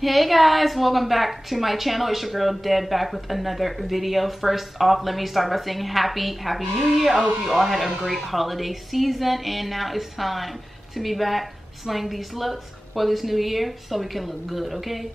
hey guys welcome back to my channel. It's your girl deb back with another video. First off let me start by saying happy happy new year. I hope you all had a great holiday season and now it's time to be back slaying these looks for this new year so we can look good okay?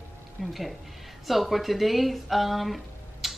Okay. So for today's um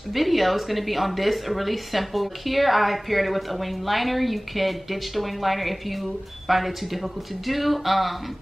video is going to be on this really simple here. I paired it with a wing liner. You can ditch the wing liner if you find it too difficult to do. Um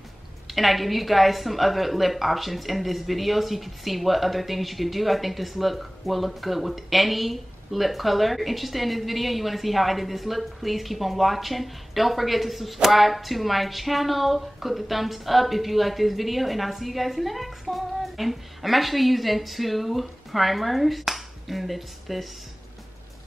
and I give you guys some other lip options in this video so you can see what other things you could do. I think this look will look good with any lip color. If you're interested in this video, you want to see how I did this look, please keep on watching. Don't forget to subscribe to my channel. Click the thumbs up if you like this video and I'll see you guys in the next one. And I'm actually using two primers and it's this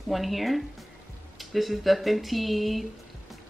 one here. This is the Fenty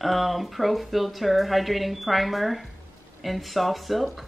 um, Pro Filter Hydrating Primer in soft silk.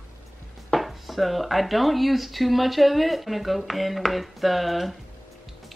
So i don't use too much of it. I'm gonna go in with the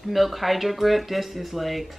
milk hydro grip. This is like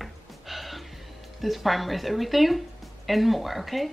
this primer is everything and more okay?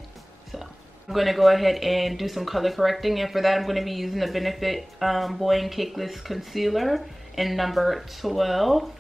So i'm to go ahead and do some color correcting and for that i'm to be using the benefit um Boi-ing cakeless concealer in number 12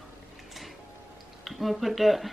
i'm gonna put that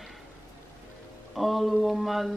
all over my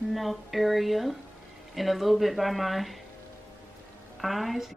mouth area and a little bit by my eyes.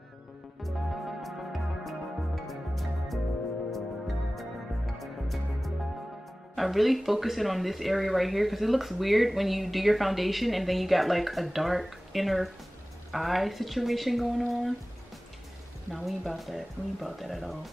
I really focus it on this area right here because it looks weird when you do your foundation and then you got like a dark inner eye situation going on. No, we ain't about that. We ain't about that at all.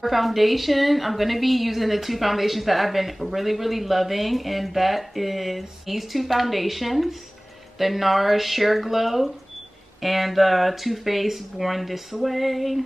For foundation, I'm to be using the two foundations that I've been really, really loving. And that is these two foundations. The NARS Sheer Glow and the Too Faced Born This Way.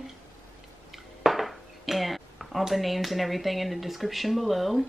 And all the names and everything in the description below.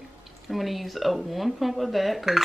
I'm to use a one pump of that because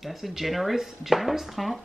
that's a generous, generous pump.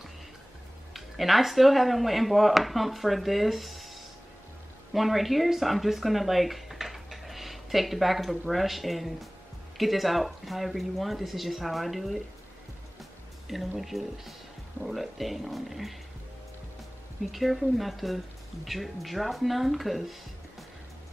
And I still haven't went and bought a pump for this one right here. So I'm just to like take the back of a brush and get this out however you want. This is just how I do it. And I'm gonna just roll that thing on there. Be careful not to dr drop none because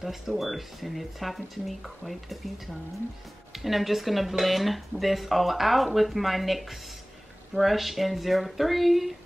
that's the worst. And it's happened to me quite a few times. And I'm just gonna blend this all out with my NYX brush in 03.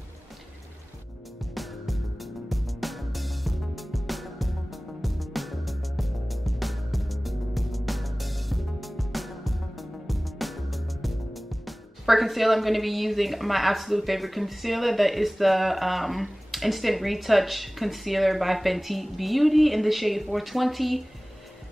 For concealer, I'm going to be using my absolute favorite concealer. That is the um, Instant Retouch Concealer by Fenty Beauty in the shade 420.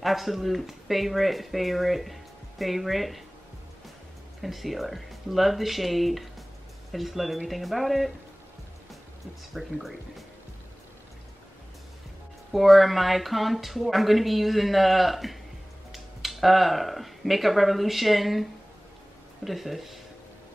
Absolute favorite, favorite, favorite concealer. Love the shade. I just love everything about it. It's freaking great. For my contour, I'm going to be using the uh, Makeup Revolution. What is this?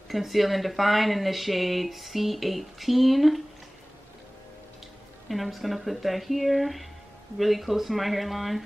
Conceal and Define in the shade C18. And I'm just going to put that here, really close to my hairline.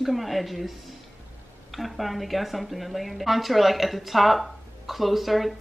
Look at my edges. I finally got something to lay down. Contour like at the top, closer,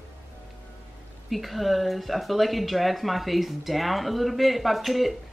because I feel like it drags my face down a little bit if I put it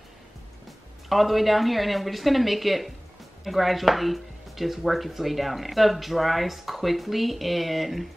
all the way down here. And then we're just going to make it gradually just work its way down there. Stuff dries quickly and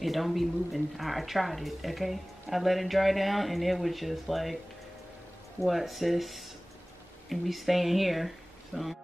it don't be moving. I, I tried it okay? I let it dry down and it was just like what sis? We staying here so.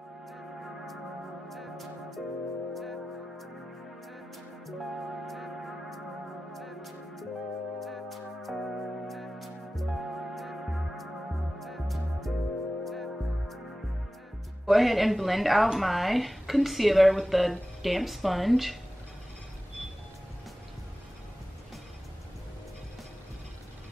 Go ahead and blend out my concealer with the damp sponge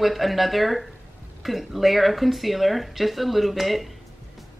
with another layer of concealer, just a little bit,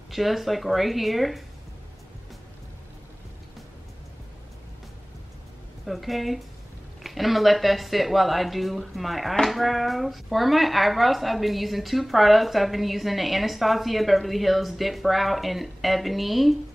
just like right here. Okay. and I'm gonna let that sit while I do my eyebrows. For my eyebrows, I've been using two products. I've been using the Anastasia Beverly Hills Dip Brow in Ebony.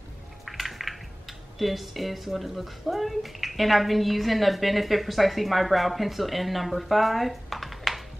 This is what it looks like. And I've been using the Benefit Precisely My Brow Pencil in number five.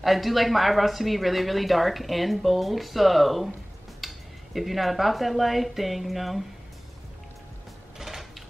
I do like my eyebrows to be really, really dark and bold. So if you're not about that life, then you know,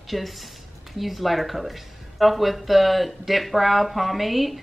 just use lighter colors. Off with the Dip Brow Pomade.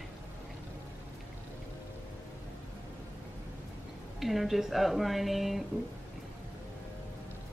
And I'm just outlining,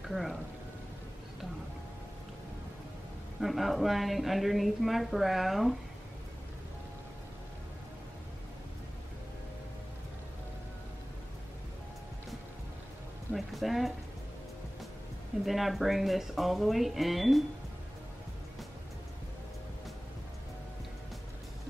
girl, stop. I'm outlining underneath my brow. Like that. And then I bring this all the way in.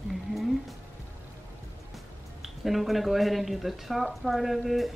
Mm -hmm. Then I'm gonna go ahead and do the top part of it.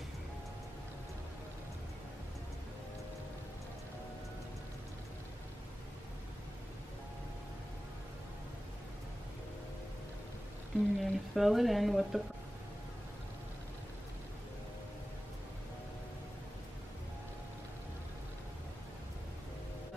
And then fill it in with the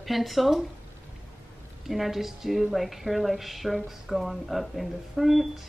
pencil and I just do like hair like strokes going up in the front.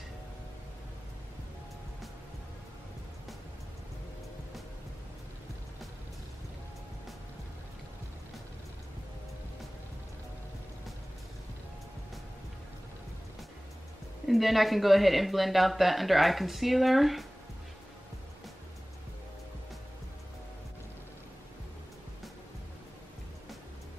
And then I can go ahead and blend out that under eye concealer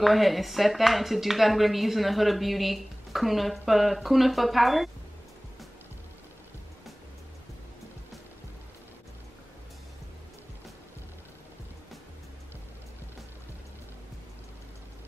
gonna go ahead and set that. And to do that, I'm gonna be using the Huda Beauty Kunafa, Kunafa powder.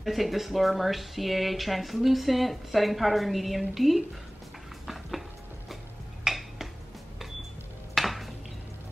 I take this Laura Mercier translucent setting powder in medium deep.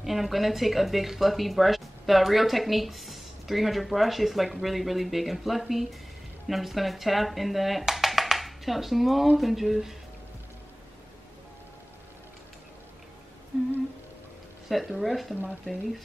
And I'm gonna take a big fluffy brush. The Real Techniques 300 brush. It's like really, really big and fluffy. And I'm just gonna tap in that, tap some off and just mm -hmm, set the rest of my face.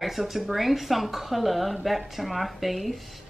All right, so to bring some color back to my face,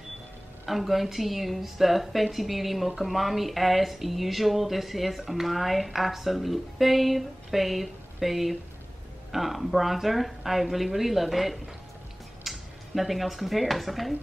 I'm going to use the Fenty Beauty Mocha Mami as usual. This is my absolute fave, fave, fave um, bronzer. I really, really love it nothing else compares, okay?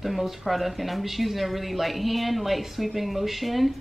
The most product, and I'm just using a really light hand, light sweeping motion,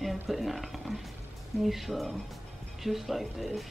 and putting that on. Me slow, just like this.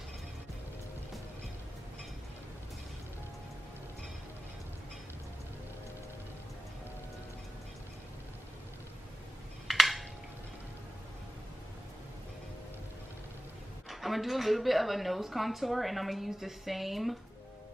I'm gonna do a little bit of a nose contour and I'm gonna use the same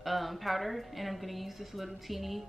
um, powder and I'm gonna use this little teeny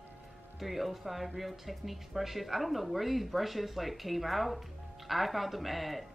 305 Real Techniques brushes. I don't know where these brushes like came out. I found them at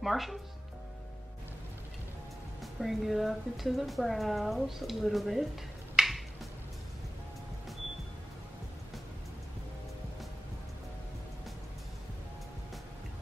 Marshall's. Bring it up into the brows a little bit.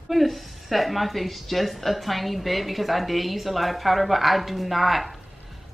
I'm gonna set my face just a tiny bit because I did use a lot of powder, but I do not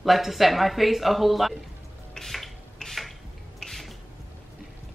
like to set my face a whole lot.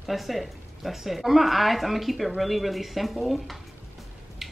That's it. That's it. For my eyes, I'm gonna keep it really, really simple.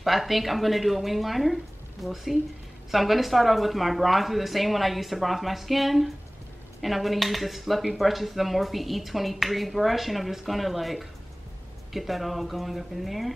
But I think I'm gonna do a wing liner. We'll see. So I'm gonna start off with my bronzer, the same one I used to bronze my skin. And I'm gonna use this fluffy brush. Is the Morphe E23 brush. And I'm just gonna like get that all going up in there.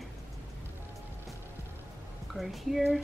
Right here.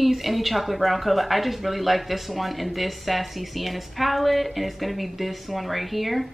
Use any chocolate brown color. I just really like this one in this Sassy Sienna's palette. And it's going to be this one right here.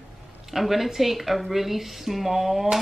I'm going to take a really small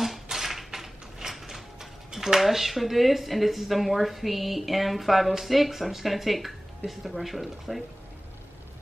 brush for this. And this is the Morphe M506. I'm just going to take, this is the brush what it looks like.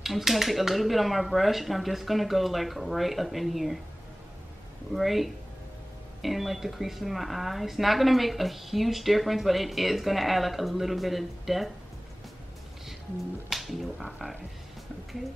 I'm just going to take a little bit on my brush. And I'm just going to go like right up in here. Right in like the crease of my eye. It's Not going to make a huge difference. But it is going to add like a little bit of depth to your eyes, okay?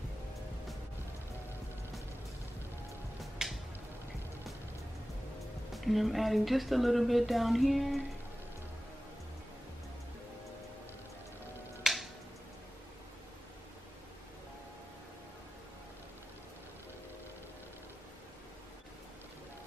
And I'm adding just a little bit down here.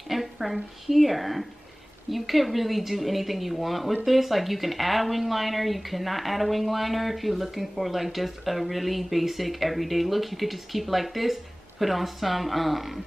And from here, you could really do anything you want with this. Like you can add a wing liner, you cannot add a wing liner. If you're looking for like just a really basic everyday look, you could just keep it like this. Put on some um,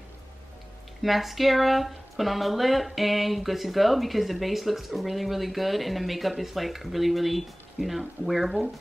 mascara, put on a lip and you're good to go because the base looks really really good and the makeup is like really really you know wearable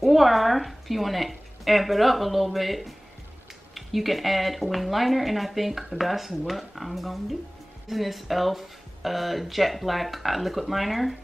or if you want to amp it up a little bit you can add a wing liner and i think that's what i'm gonna do this elf uh, jet black uh, liquid liner.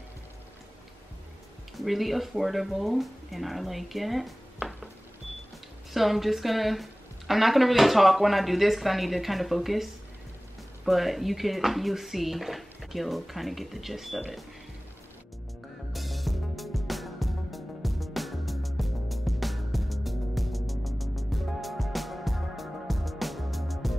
Really affordable and i like it. So i'm just gonna i'm not gonna really talk when i do this because i need to kind of focus but you can you'll see. You'll kind of get the gist of it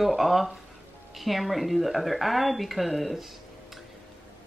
go off camera and do the other eye because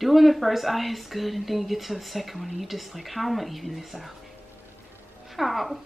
doing the first eye is good and then you get to the second one and you just like, how am I even this out? How?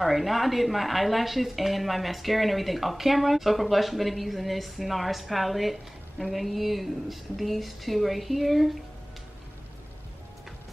All right, now I did my eyelashes and my mascara and everything off camera. So for blush, I'm gonna be using this NARS palette. I'm gonna use these two right here.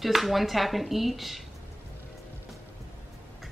Just one tap in each.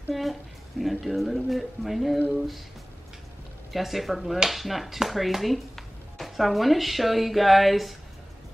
That. And I do a little bit my nose. That's it for blush, not too crazy. So I wanna show you guys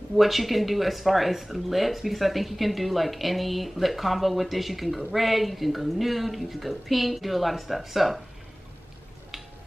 what you can do as far as lips because I think you can do like any lip combo with this. You can go red, you can go nude, you can go pink, do a lot of stuff. So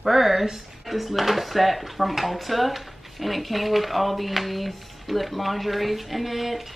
first, this little set from Ulta and it came with all these lip lingeries in it.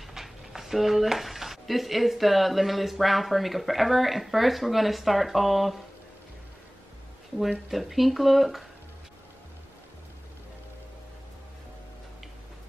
So let's, this is the Limitless Brown for Makeup Forever. And first we're gonna start off with the pink look.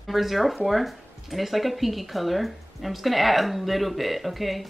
Number 04 and it's like a pinky color. I'm just gonna add a little bit okay?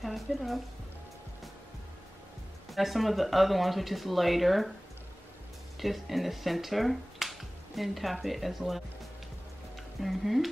Tap it up. That's some of the other ones which is lighter just in the center and tap it as well. Mm-hmm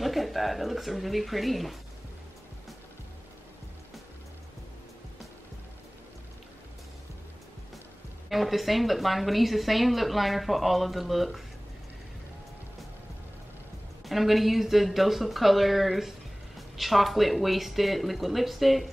Look at that, that looks really pretty. And with the same lip liner, I'm gonna use the same lip liner for all of the looks. And I'm gonna use the Dose of Colors Chocolate Wasted Liquid Lipstick.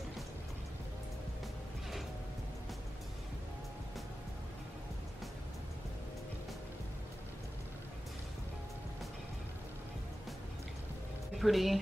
Pretty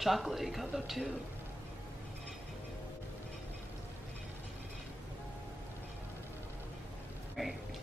chocolatey color too.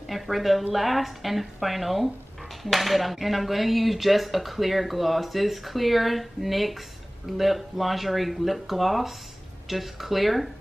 And for the last and final one that I'm, and I'm going to use just a clear gloss. This clear NYX lip lingerie lip gloss, just clear.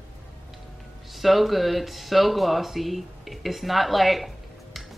So good, so glossy. It's not like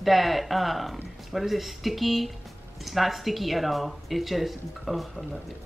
that, um, what is it, sticky it's not sticky at all. It just, oh, I love it.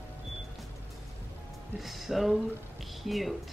It's so cute.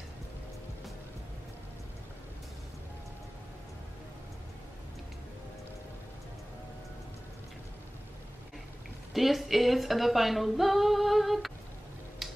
This is the final look.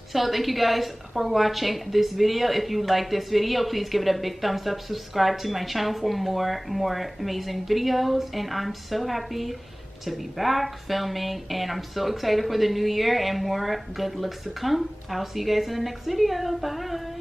So thank you guys for watching this video. If you like this video, please give it a big thumbs up. Subscribe to my channel for more, more amazing videos. And I'm so happy to be back filming and I'm so excited for the new year and more good looks to come. I'll see you guys in the next video. Bye.